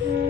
Bye.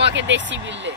আমাকে দেশি বিল্লে